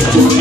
Thank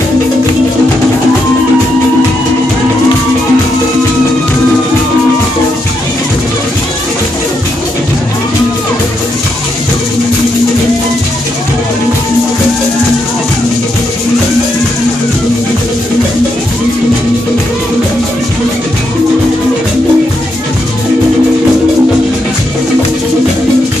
Música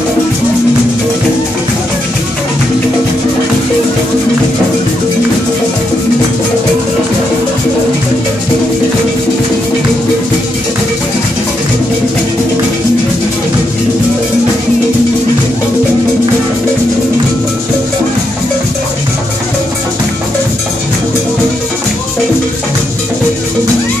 Música